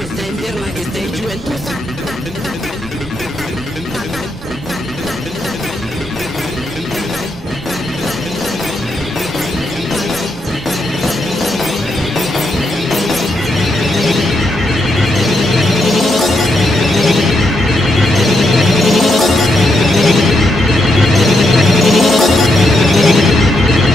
Esta enferma que esté hecho